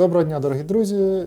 Доброго дня, дорогі друзі. Е,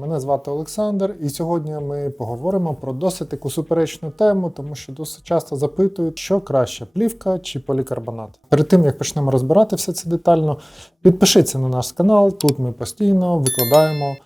Мене звати Олександр, і сьогодні ми поговоримо про досить таку суперечну тему, тому що досить часто запитують, що краще плівка чи полікарбонат. Перед тим як почнемо розбирати все це детально, підпишіться на наш канал. Тут ми постійно викладаємо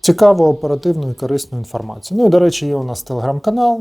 цікаву, оперативну і корисну інформацію. Ну і до речі, є у нас телеграм-канал,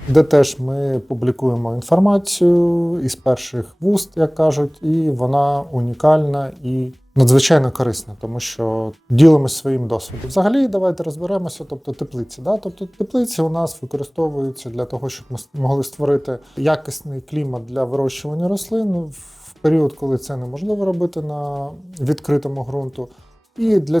де теж ми публікуємо інформацію із перших вуст, як кажуть, і вона унікальна і надзвичайно корисна, тому що ділимось своїм досвідом. Взагалі, давайте розберемося. Тобто, теплиці. Да? Тобто, теплиці у нас використовуються для того, щоб ми могли створити якісний клімат для вирощування рослин в період, коли це неможливо робити на відкритому ґрунту. І для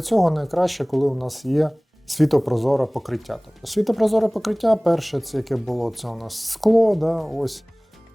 цього найкраще, коли у нас є світопрозоре покриття. Тобто світопрозоре покриття, перше, це яке було, це у нас скло. Да, ось.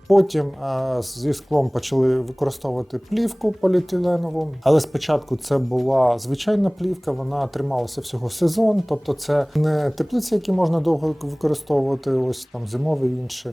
Потім е, зі склом почали використовувати плівку поліетиленову, але спочатку це була звичайна плівка, вона трималася всього сезон, тобто це не теплиці, які можна довго використовувати, ось там зимові і інші,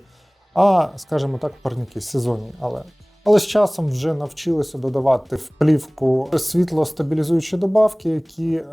а, скажімо так, парники сезонні. Але але з часом вже навчилися додавати в плівку світлостабілізуючі добавки, які е,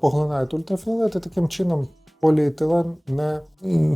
поглинають ультрафіолет, і таким чином поліетилен не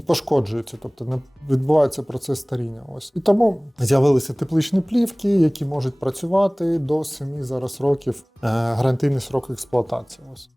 пошкоджується, тобто не відбувається процес старіння. Ось і тому з'явилися тепличні плівки, які можуть працювати до 7 зараз років е, гарантійний срок експлуатації. Ось.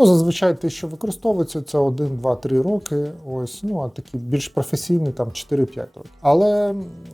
Ну, зазвичай те, що використовується, це 1, 2, 3 роки. Ось, ну а такі більш професійні, там 4-5 років. Але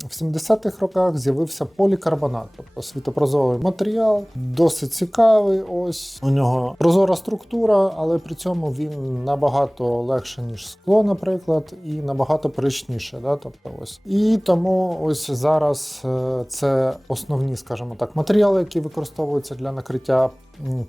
в 70-х роках з'явився полікарбонат, тобто світопрозорий матеріал, досить цікавий. Ось у нього прозора структура, але при цьому він набагато легше, ніж скло, наприклад, і набагато прочніше. Да? Тобто, ось. І тому ось зараз е, це основні, скажімо так, матеріали, які використовуються для накриття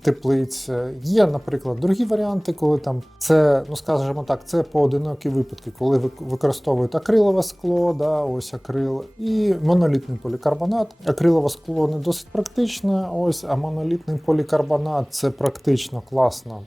теплиць. Є, наприклад, другі варіанти, коли там це, ну скажімо так, це поодинокі випадки, коли використовують акрилове скло, да, ось акрил, і монолітний полікарбонат. Акрилове скло не досить практичне, ось, а монолітний полікарбонат це практично класно,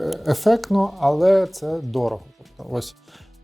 е- ефектно, але це дорого. Тобто, ось.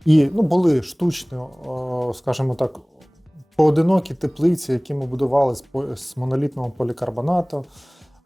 І ну, були штучні, о, скажімо так, поодинокі теплиці, які ми будували з, монолітного полікарбонату.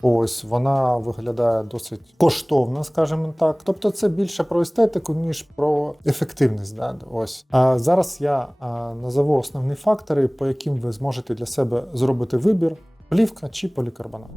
Ось вона виглядає досить коштовно, скажімо так. Тобто, це більше про естетику, ніж про ефективність. Да? Ось а зараз я а, назову основні фактори, по яким ви зможете для себе зробити вибір: плівка чи полікарбонат.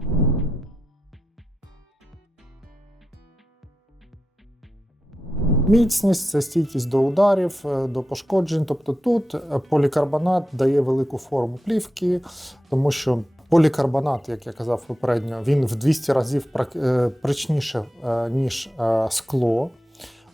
Міцність це стійкість до ударів, е, до пошкоджень. Тобто тут е, полікарбонат дає велику форму плівки, тому що полікарбонат, як я казав попередньо, він в 200 разів е, прочніше, ніж скло.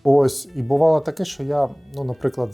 Ось, і бувало таке, що я, ну, наприклад,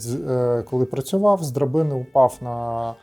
коли працював, з драбини упав на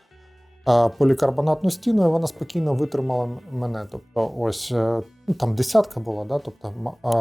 полікарбонатну стіну, і вона спокійно витримала мене. Тобто, ось там десятка була, да? тобто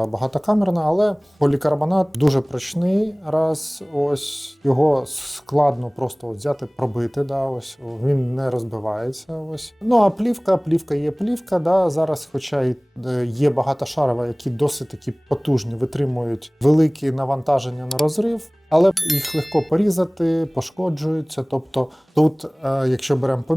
багатокамерна, але полікарбонат дуже прочний. Раз, ось його складно просто взяти, пробити. Да? Ось він не розбивається. Ось. Ну а плівка, плівка є плівка. Да? Зараз, хоча й е, є багатошарова, які досить такі потужні, витримують великі навантаження на розрив. Але їх легко порізати, пошкоджуються. Тобто тут, е, якщо беремо по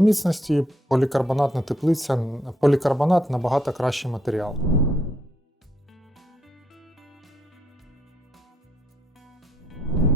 міцності, полікарбонатна теплиця, полікарбонат набагато кращий матеріал.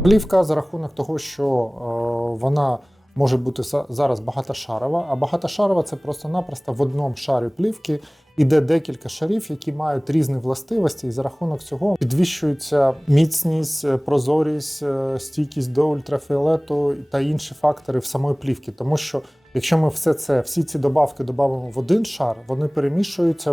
Плівка за рахунок того, що е, вона може бути за- зараз багатошарова, а багатошарова це просто-напросто в одному шарі плівки іде декілька шарів, які мають різні властивості, і за рахунок цього підвищується міцність, е, прозорість, е, стійкість до ультрафіолету та інші фактори в самої плівки. Тому що якщо ми все це, всі ці добавки додамо в один шар, вони перемішуються,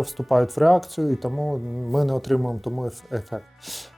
вступають в реакцію, і тому ми не отримуємо тому ефект.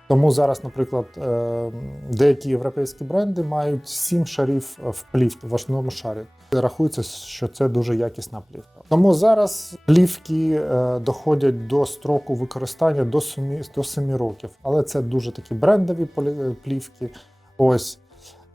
Тому зараз, наприклад, е, деякі європейські бренди мають сім шарів в плівці в основному шарі. Рахується, що це дуже якісна плівка. Тому зараз плівки е, доходять до строку використання до 7, до років, але це дуже такі брендові полі- плівки. Ось.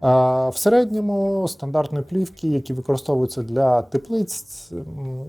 В середньому стандартні плівки, які використовуються для теплиць,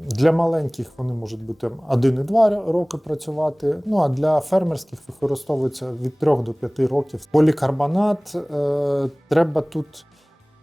для маленьких вони можуть бути 1,2 роки працювати. Ну а для фермерських використовується від 3 до 5 років. Полікарбонат е, треба тут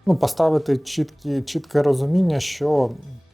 ну, поставити чіткі, чітке розуміння, що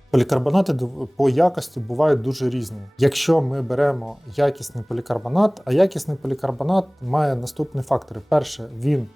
Полікарбонати по якості бувають дуже різні. Якщо ми беремо якісний полікарбонат, а якісний полікарбонат має наступні фактори. Перше, він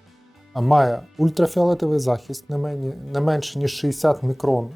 має ультрафіолетовий захист не, менше ніж 60 мікрон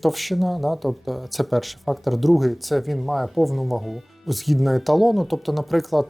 товщина. Да, тобто це перший фактор. Другий це він має повну вагу згідно еталону. Тобто, наприклад,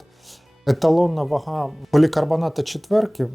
еталонна вага полікарбоната четверки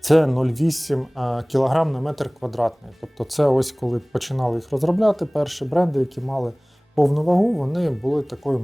це 0,8 кг на метр квадратний. Тобто, це ось коли починали їх розробляти, перші бренди, які мали повну вагу, вони були такою,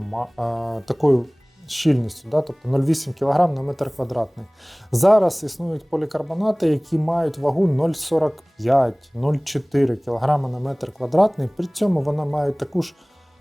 такою щільністю, да? тобто 0,8 кг на метр квадратний. Зараз існують полікарбонати, які мають вагу 0,45-0,4 кг на метр квадратний. При цьому вона має таку ж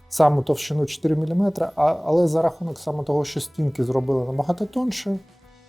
саму товщину 4 мм, але за рахунок саме того, що стінки зробили набагато тонше.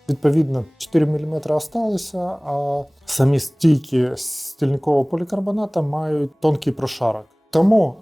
Відповідно, 4 мм осталися, а самі стійки стільникового полікарбоната мають тонкий прошарок. Тому,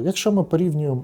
якщо ми порівнюємо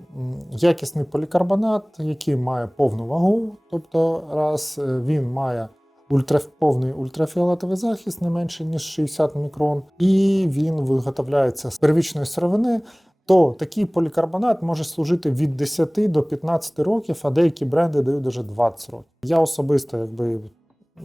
якісний полікарбонат, який має повну вагу, тобто раз е, він має ультра, повний ультрафіолетовий захист не менше ніж 60 мікрон, і він виготовляється з первічної сировини, то такий полікарбонат може служити від 10 до 15 років, а деякі бренди дають навіть 20 років. Я особисто якби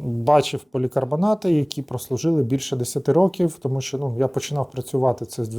бачив полікарбонати, які прослужили більше 10 років, тому що ну, я починав працювати це з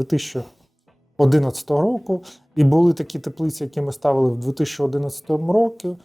2011 року, і були такі теплиці, які ми ставили в 2011 році.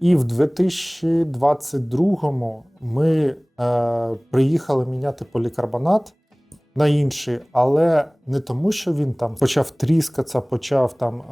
І в 2022 ми е, приїхали міняти полікарбонат на інший, але не тому, що він там почав тріскатися, почав там е,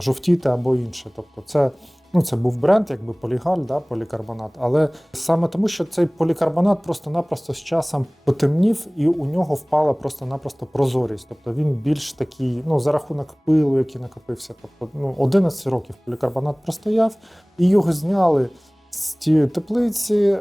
жовтіти або інше. Тобто, це, ну, це був бренд, якби полігаль, да, полікарбонат. Але саме тому, що цей полікарбонат просто-напросто з часом потемнів, і у нього впала просто-напросто прозорість. Тобто він більш такий, ну, за рахунок пилу, який накопився. Тобто, ну, 11 років полікарбонат простояв, і його зняли з тієї теплиці е,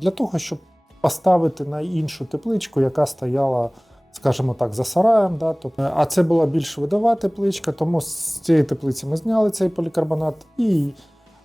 для того, щоб поставити на іншу тепличку, яка стояла, скажімо так, за сараєм. Да? Тобто, а це була більш видова тепличка, тому з цієї теплиці ми зняли цей полікарбонат, і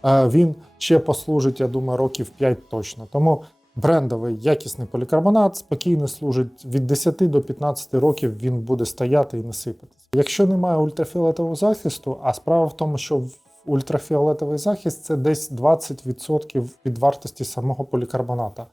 е, він ще послужить, я думаю, років 5 точно. Тому брендовий якісний полікарбонат спокійно служить від 10 до 15 років він буде стояти і не сипатися. Якщо немає ультрафіолетового захисту, а справа в тому, що ультрафіолетовий захист це десь 20% від вартості самого полікарбоната.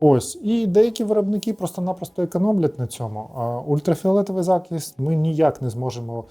Ось, і деякі виробники просто-напросто економлять на цьому. А Ультрафіолетовий захист ми ніяк не зможемо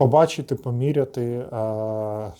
побачити, поміряти, е,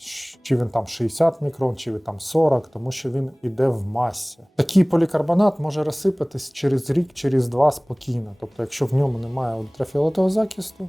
чи він там 60 мікрон, чи він там 40, тому що він іде в масі. Такий полікарбонат може розсипатись через рік, через два спокійно. Тобто, якщо в ньому немає ультрафіолетового захисту,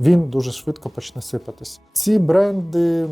він дуже швидко почне сипатись. Ці бренди.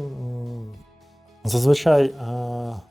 Зазвичай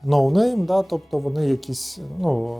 name, да, тобто вони якісь ну,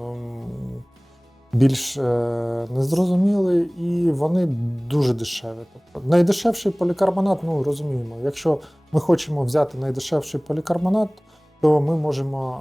більш е, незрозумілі і вони дуже дешеві. Тобто, найдешевший полікарбонат, ну розуміємо, якщо ми хочемо взяти найдешевший полікарбонат, то ми можемо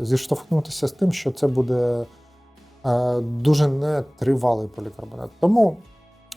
е, зіштовхнутися з тим, що це буде е, дуже нетривалий полікарбонат. Тому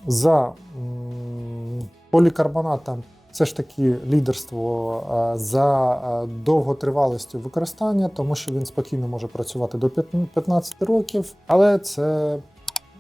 за м, полікарбонатом все ж таки лідерство за довготривалістю використання, тому що він спокійно може працювати до 15 років. Але це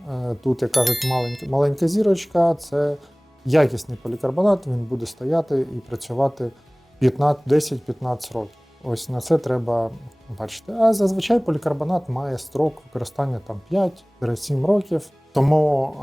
е, тут, як кажуть, маленька, маленька зірочка, це якісний полікарбонат, він буде стояти і працювати 15 10-15 років. Ось на це треба бачити. А зазвичай полікарбонат має строк використання там 5-7 років. Тому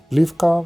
е, плівка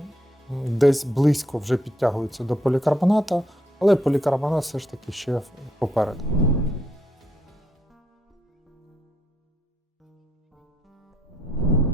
десь близько вже підтягується до полікарбоната, але полікарбонат все ж таки ще попереду.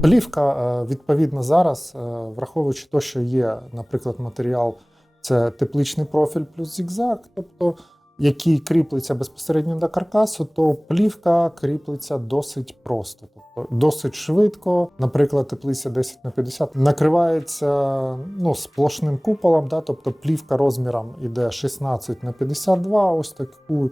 Плівка, е, відповідно, зараз, е, враховуючи те, що є, наприклад, матеріал, це тепличний профіль плюс зігзаг, тобто який кріплеться безпосередньо до каркасу, то плівка кріплеться досить просто, тобто досить швидко. Наприклад, теплиця 10 на 50 накривається ну, сплошним куполом, да, тобто плівка розміром іде 16 на 52, ось такий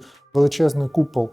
величезний купол.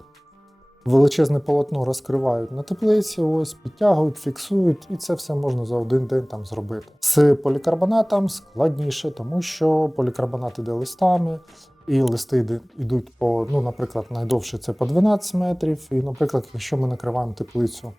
Величезне полотно розкривають на теплиці, ось підтягують, фіксують, і це все можна за один день там зробити. З полікарбонатом складніше, тому що полікарбонат іде листами, і листи йдуть по, ну, наприклад, найдовше це по 12 метрів. І, наприклад, якщо ми накриваємо теплицю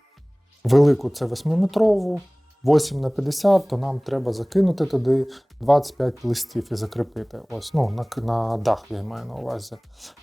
велику, це 8-метрову, 8 на 50, то нам треба закинути туди 25 листів і закріпити. Ось, ну, на, на дах я маю на увазі.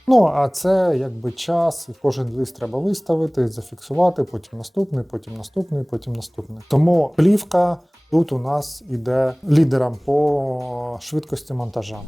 Ну, а це якби час, і кожен лист треба виставити, зафіксувати, потім наступний, потім наступний, потім наступний. Тому плівка тут у нас іде лідером по швидкості монтажа.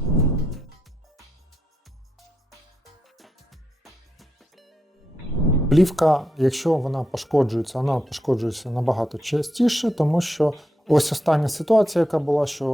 Плівка, якщо вона пошкоджується, вона пошкоджується набагато частіше, тому що ось остання ситуація, яка була, що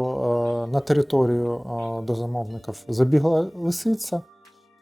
е, на територію е, до замовників забігла лисиця,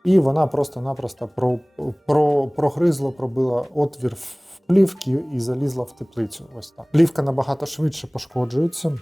і вона просто-напросто про, про, прогризла, пробила отвір в плівки і залізла в теплицю. Ось так. Плівка набагато швидше пошкоджується.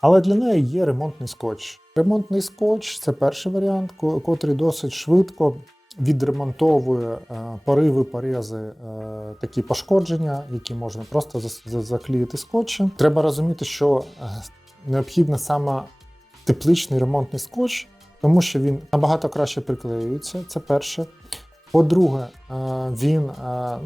Але для неї є ремонтний скотч. Ремонтний скотч це перший варіант, ко- котрий досить швидко відремонтовує е, пориви, порези, е, такі пошкодження, які можна просто заклеїти скотчем. Треба розуміти, що е, необхідно саме тепличний ремонтний скотч, тому що він набагато краще приклеюється. Це перше. По-друге, він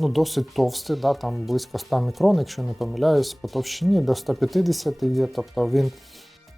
ну, досить товстий, да, там близько 100 мікрон, якщо не помиляюсь, по товщині до 150 є, тобто він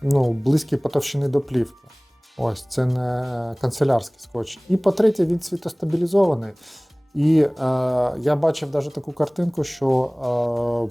ну, близький по товщині до плівки. Ось це не канцелярський скотч. І по-третє, він світостабілізований. І е, я бачив навіть таку картинку, що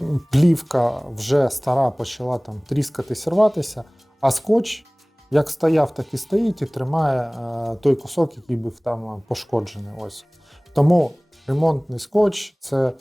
е, плівка вже стара почала там тріскатись, рватися, а скотч як стояв, так і стоїть, і тримає е, той кусок, який був там пошкоджений. Ось. Тому ремонтний скотч це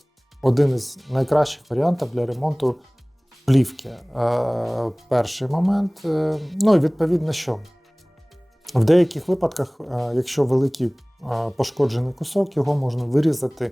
один із найкращих варіантів для ремонту плівки. Е, перший момент. Е, ну і відповідно, що в деяких випадках, е, якщо великий пошкоджений кусок, його можна вирізати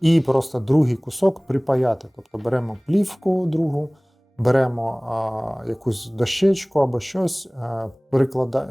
і просто другий кусок припаяти. Тобто беремо плівку другу, беремо якусь дощечку або щось,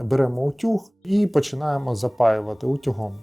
беремо утюг і починаємо запаювати утюгом.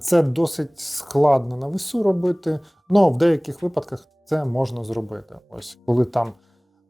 Це досить складно на весу робити, але в деяких випадках це можна зробити. Ось коли там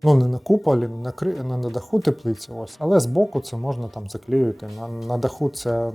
ну не на куполі, не на кри... не на даху теплиці, ось, але збоку це можна там заклеювати. На, на даху це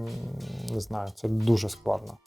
не знаю, це дуже складно.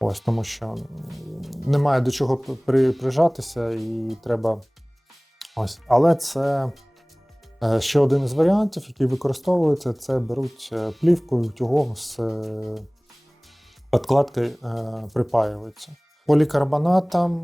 Ось тому що немає до чого при... прижатися, і треба. Ось, але це е, ще один із варіантів, який використовується, це беруть е, плівку і утюгом з е, підкладкою е, припаюються. Полікарбонатом,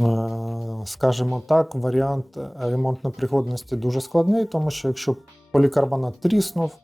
е, скажімо так, варіант ремонтно-пригодності дуже складний, тому що якщо полікарбонат тріснув,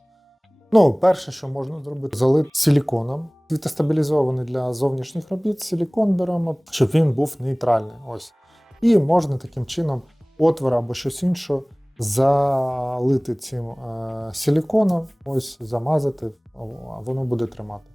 ну, перше, що можна зробити, залити силіконом. Світостабілізований для зовнішніх робіт, силікон беремо, щоб він був нейтральний. Ось. І можна таким чином отвір або щось інше залити цим е, силіконом, ось замазати, а воно буде тримати.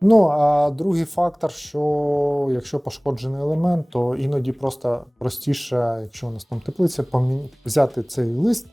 Ну, а другий фактор, що якщо пошкоджений елемент, то іноді просто простіше, якщо у нас там теплиця, помі- взяти цей лист,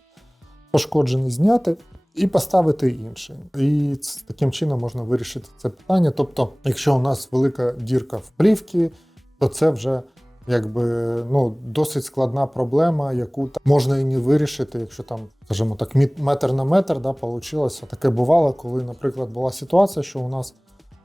пошкоджений, зняти і поставити інший. І таким чином можна вирішити це питання. Тобто, якщо у нас велика дірка в плівці, то це вже якби ну, досить складна проблема, яку можна і не вирішити, якщо там, скажімо так, метр на метр да, получилося. Таке бувало, коли, наприклад, була ситуація, що у нас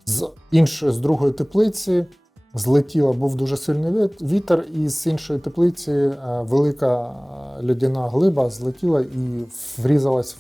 з іншої, з другої теплиці злетіла, був дуже сильний вітер, і з іншої теплиці е, велика е, льодяна глиба злетіла і врізалась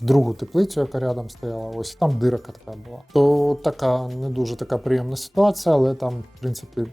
в другу теплицю, яка рядом стояла. Ось там дирка така була. То така не дуже така приємна ситуація, але там, в принципі,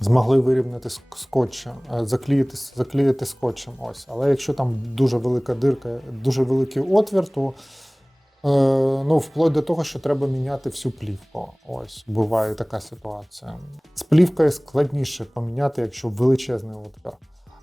змогли вирівняти ск- скотчем, заклеїти, заклеїти скотчем. Ось. Але якщо там дуже велика дирка, дуже великий отвір, то ну, вплоть до того, що треба міняти всю плівку. Ось буває така ситуація. З плівкою складніше поміняти, якщо величезний отвір.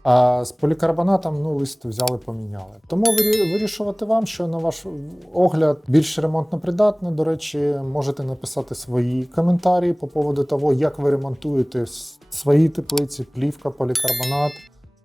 А з полікарбонатом ну, лист взяли, поміняли. Тому вирішувати вам, що на ваш огляд більш ремонтно придатне. До речі, можете написати свої коментарі по поводу того, як ви ремонтуєте свої теплиці, плівка, полікарбонат.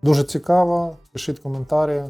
Дуже цікаво. Пишіть коментарі.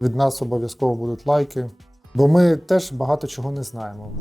Від нас обов'язково будуть лайки. Бо ми теж багато чого не знаємо.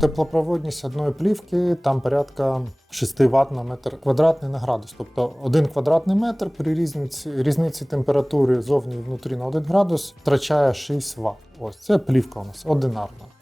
Теплопроводність одної плівки там порядка 6 Вт на метр квадратний на градус. Тобто 1 квадратний метр при різниці, різниці температури зовні і внутрі на 1 градус втрачає 6 Вт. Ось це плівка у нас одинарна.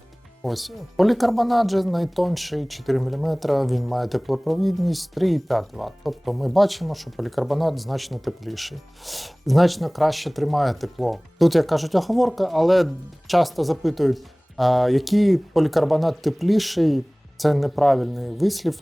Ось полікарбонат же найтонший 4 мм, він має теплопровідність 3,5 Вт. Тобто ми бачимо, що полікарбонат значно тепліший, значно краще тримає тепло. Тут, як кажуть, оговорка, але часто запитують, а який полікарбонат тепліший, це неправильний вислів.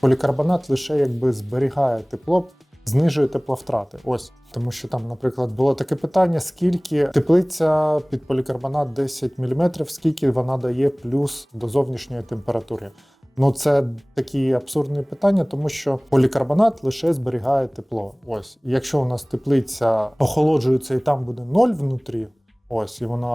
Полікарбонат лише якби зберігає тепло, знижує тепловтрати. Ось тому, що там, наприклад, було таке питання: скільки теплиця під полікарбонат 10 мм, скільки вона дає плюс до зовнішньої температури. Ну, це такі абсурдні питання, тому що полікарбонат лише зберігає тепло. Ось, якщо у нас теплиця охолоджується і там буде ноль внутрі, ось і вона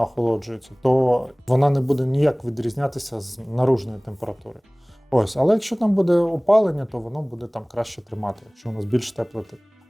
охолоджується, то вона не буде ніяк відрізнятися з наружної температури. Ось, але якщо там буде опалення, то воно буде там краще тримати, якщо у нас більш тепле.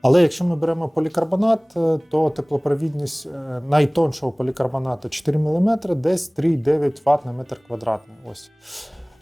Але якщо ми беремо полікарбонат, е, то теплопровідність е, найтоншого полікарбонату 4 мм, десь 3,9 Вт на метр квадратний. Ось.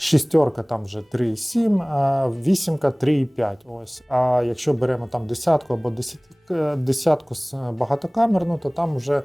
Шістерка там вже 3,7, вісімка 3,5. Ось. А якщо беремо там десятку або е, десятку з е, багатокамерну, то там вже е,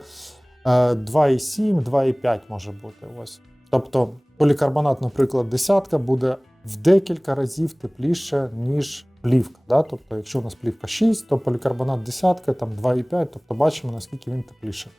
2,7, 2,5 може бути. Ось. Тобто полікарбонат, наприклад, десятка буде в декілька разів тепліше, ніж плівка. Да? Тобто, якщо у нас плівка 6, то полікарбонат десятка, там 2,5, тобто бачимо, наскільки він тепліше.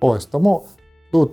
Ось тому тут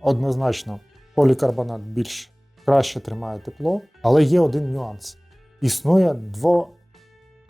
однозначно полікарбонат більш краще тримає тепло, але є один нюанс: існує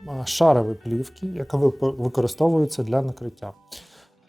двошарові плівки, яка використовується для накриття.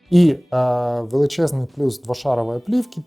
І е, величезний плюс двошарової плівки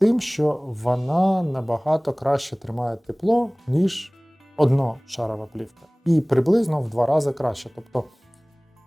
тим, що вона набагато краще тримає тепло, ніж одношарова плівка. І приблизно в два рази краще. Тобто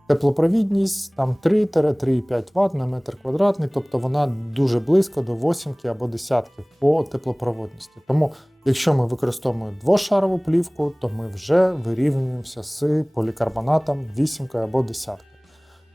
теплопровідність там 3-3,5 Вт на метр квадратний, тобто вона дуже близько до 8 або 10 по теплопроводності. Тому, якщо ми використовуємо двошарову плівку, то ми вже вирівнюємося з полікарбонатом 8 або 10.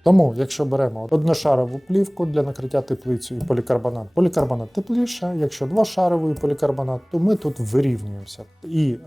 Тому, якщо беремо одношарову плівку для накриття теплицю і полікарбонат, полікарбонат тепліше. Якщо двошаровий полікарбонат, то ми тут вирівнюємося. І е,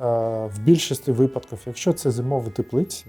в більшості випадків, якщо це зимові теплиці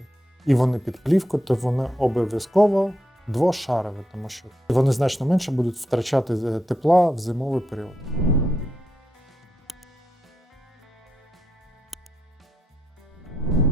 і вони під плівку, то вони обов'язково двошарові, тому що вони значно менше будуть втрачати е, тепла в зимовий період.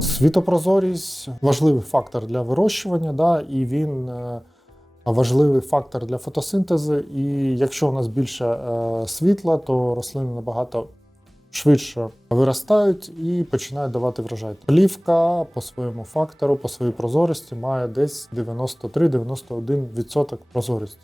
Світопрозорість важливий фактор для вирощування, да, і він е, важливий фактор для фотосинтезу. І якщо у нас більше е, світла, то рослини набагато швидше виростають і починають давати врожай. Плівка по своєму фактору, по своїй прозорості має десь 93-91% прозорості.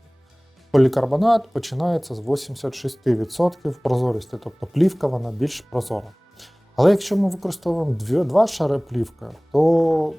Полікарбонат починається з 86% прозорості, тобто плівка вона більш прозора. Але якщо ми використовуємо дві, два шари плівки, то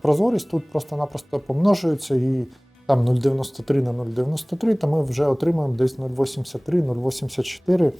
прозорість тут просто-напросто помножується і там 0,93 на 0,93, то ми вже отримуємо десь 0,83, 0,84.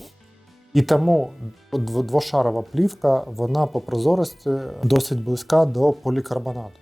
І тому двошарова плівка, вона по прозорості досить близька до полікарбонату.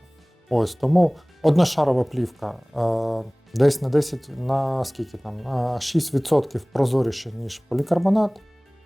Ось тому одношарова плівка е, десь на 10 на скільки там на 6% прозоріше, ніж полікарбонат.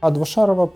А двошарова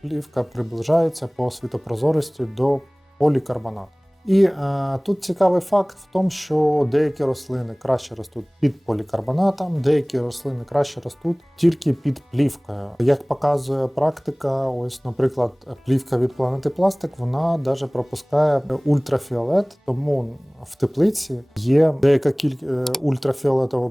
плівка приближається по світопрозорості до полікарбонату. І е, тут цікавий факт в тому, що деякі рослини краще ростуть під полікарбонатом, деякі рослини краще ростуть тільки під плівкою. Як показує практика, ось, наприклад, плівка від планети Пластик, вона навіть пропускає ультрафіолет, тому в теплиці є деяка кількість ультрафіолетового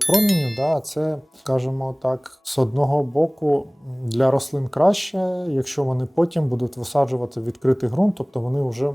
проміню. Да, це, скажімо так, з одного боку для рослин краще, якщо вони потім будуть висаджувати відкритий ґрунт, тобто вони вже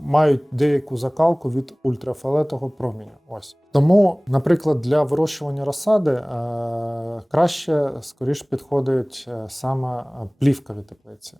мають деяку закалку від ультрафіолетового проміння. Ось тому, наприклад, для вирощування розсади е, краще скоріш підходить е, саме плівкові теплиці.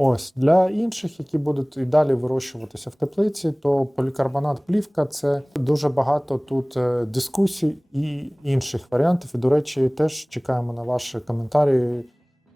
Ось для інших, які будуть і далі вирощуватися в теплиці, то полікарбонат плівка це дуже багато тут е, дискусій і інших варіантів. І, до речі, теж чекаємо на ваші коментарі,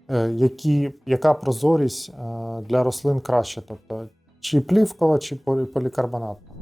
е, які, яка прозорість для рослин краще, тобто чи плівкова, чи полі- полікарбонатна.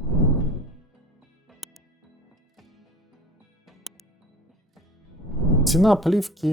Ціна плівки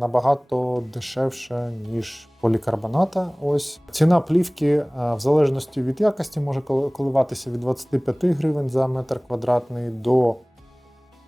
набагато дешевша, ніж полікарбоната. Ось ціна плівки е, в залежності від якості може коливатися від 25 гривень за метр квадратний до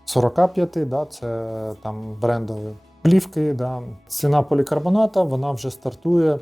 45, да, це там брендовий. плівки. Да. Ціна полікарбоната вона вже стартує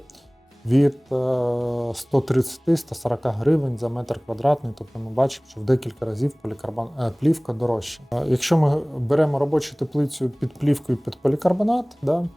від е, 130-140 гривень за метр квадратний. Тобто ми бачимо, що в декілька разів полікарбон... е, плівка дорожча. Е, Якщо ми беремо робочу теплицю під плівку і під полікарбонат, да,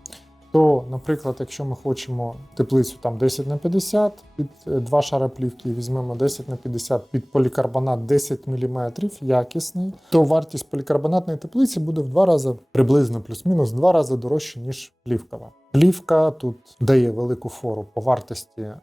то, наприклад, якщо ми хочемо теплицю там 10 на 50 під е, два шари плівки, візьмемо 10 на 50 під полікарбонат 10 мм якісний, то вартість полікарбонатної теплиці буде в два рази приблизно плюс-мінус два рази дорожче, ніж плівкова. Плівка тут дає велику фору по вартості е,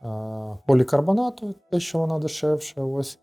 полікарбонату, те, що вона дешевша. Ось.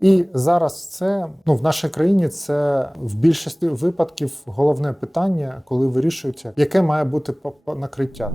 І зараз це ну в нашій країні це в більшості випадків головне питання, коли вирішується, яке має бути накриття.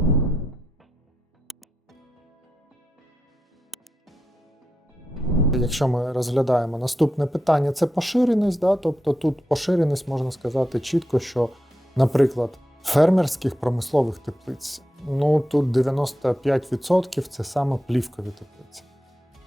Якщо ми розглядаємо наступне питання, це поширеність. Да? Тобто тут поширеність можна сказати чітко, що, наприклад, фермерських промислових теплиць, ну тут 95% це саме плівкові теплиці.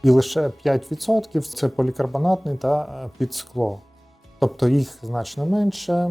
І лише 5% це полікарбонатний та е, під скло. Тобто їх значно менше.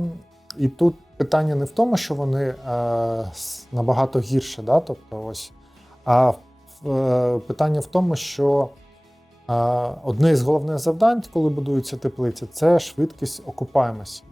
І тут питання не в тому, що вони е, набагато гірше, да? тобто ось, а е, питання в тому, що одне з головних завдань, коли будуються теплиці, це швидкість окупаємості.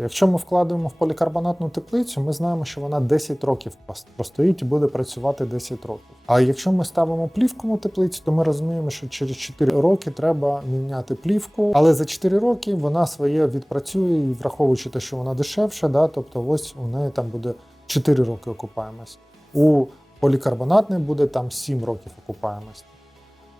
Якщо ми вкладаємо в полікарбонатну теплицю, ми знаємо, що вона 10 років простоїть і буде працювати 10 років. А якщо ми ставимо плівкову теплицю, то ми розуміємо, що через 4 роки треба міняти плівку, але за 4 роки вона своє відпрацює і враховуючи те, що вона дешевша, да, тобто ось у неї там буде 4 роки окупаємость. У полікарбонатної буде там 7 років окупаємості.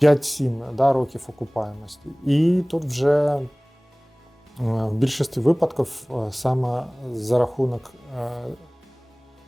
5-7 да, років окупаємості. І тут вже в більшості випадків е, саме за рахунок е,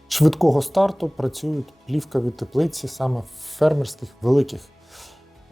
швидкого старту працюють плівкові теплиці саме в фермерських великих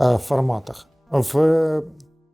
е, форматах. В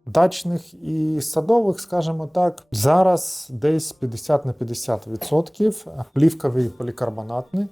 дачних і садових, скажімо так, зараз десь 50 на 50% плівковий і полікарбонатний.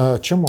Е, Чому?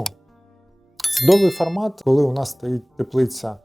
Садовий формат, коли у нас стоїть теплиця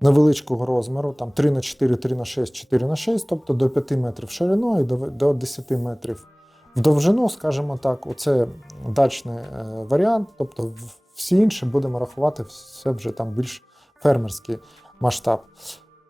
невеличкого розміру, там 3 на 4, 3 на 6, 4 на 6, тобто до 5 метрів шириною і до, до 10 метрів в довжину, скажімо так, оце дачний е, варіант, тобто всі інші будемо рахувати все вже там більш фермерський масштаб.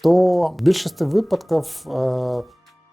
То в більшості випадків е,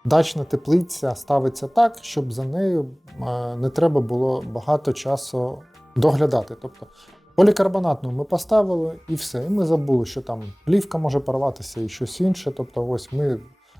дачна теплиця ставиться так, щоб за нею е, не треба було багато часу доглядати. Тобто полікарбонатну ми поставили і все. І ми забули, що там плівка може порватися і щось інше. Тобто, ось ми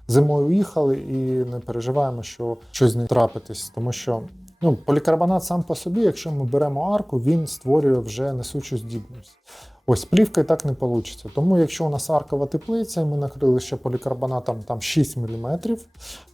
зимою їхали і не переживаємо, що щось не трапитись, тому що. Ну, полікарбонат сам по собі, якщо ми беремо арку, він створює вже несучу здібність. Ось плівка і так не вийде. Тому якщо у нас аркова теплиця, і ми накрили ще полікарбонатом там 6 мм,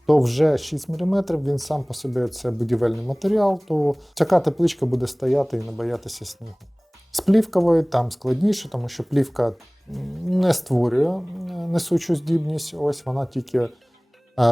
то вже 6 мм він сам по собі це будівельний матеріал, то така тепличка буде стояти і не боятися снігу. З плівковою там складніше, тому що плівка не створює несучу здібність, ось вона тільки е,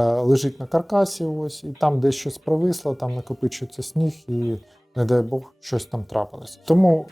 лежить на каркасі, ось, і там десь щось провисло, там накопичується сніг, і, не дай Бог, щось там трапилось. Тому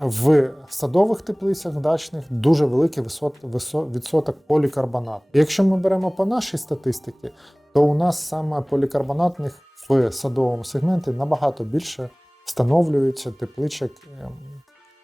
в садових теплицях дачних дуже великий висот, висо- відсоток полікарбонату. Якщо ми беремо по нашій статистиці, то у нас саме полікарбонатних в садовому сегменті набагато більше встановлюється тепличок, ем,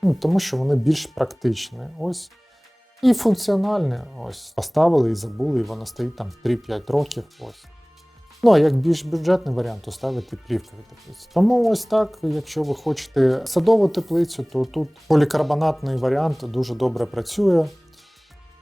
ну, тому що вони більш практичні. Ось. І функціональні. Ось поставили і забули, і воно стоїть там 3-5 років. Ось. Ну, а як більш бюджетний варіант, то ставити плівкові теплиці. Тому ось так, якщо ви хочете садову теплицю, то тут полікарбонатний варіант дуже добре працює.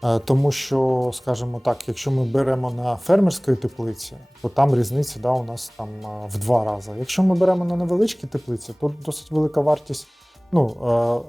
Е, Тому що, скажімо так, якщо ми беремо на фермерській теплиці, то там різниця да, у нас там е, в два рази. Якщо ми беремо на невеличкі теплиці, то досить велика вартість, ну, е,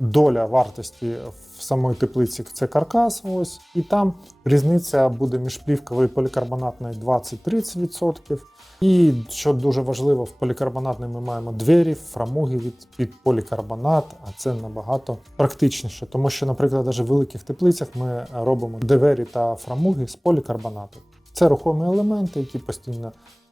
доля вартості в самої теплиці це каркас, ось, і там різниця буде між плівковою і полікарбонатною 20-30%. І що дуже важливо, в полікарбонатній ми маємо двері, фрамуги від під полікарбонат, а це набагато практичніше, тому що, наприклад, навіть в великих теплицях ми робимо двері та фрамуги з полікарбонату. Це рухомі елементи, які постійно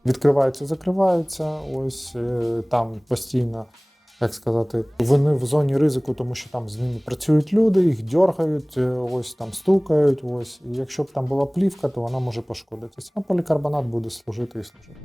відкриваються, закриваються. Ось е, там постійно, як сказати, вони в зоні ризику, тому що там з ними працюють люди, їх дергають, е, ось там стукають. Ось і якщо б там була плівка, то вона може пошкодитися. А полікарбонат буде служити і служити.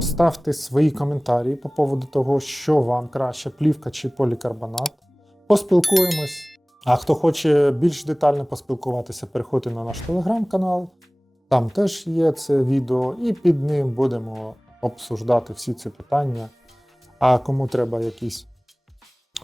ставте свої коментарі по поводу того, що вам краще, плівка чи полікарбонат. Поспілкуємось. А хто хоче більш детально поспілкуватися, переходьте на наш телеграм-канал. Там теж є це відео, і під ним будемо обсуждати всі ці питання. А кому треба якісь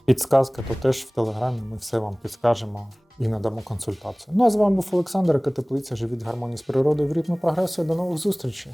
підсказки, то теж в телеграмі ми все вам підскажемо і надамо консультацію. Ну а з вами був Олександр, Катеплиця. живіть гармонії з природою в ритмі прогресу. До нових зустрічей!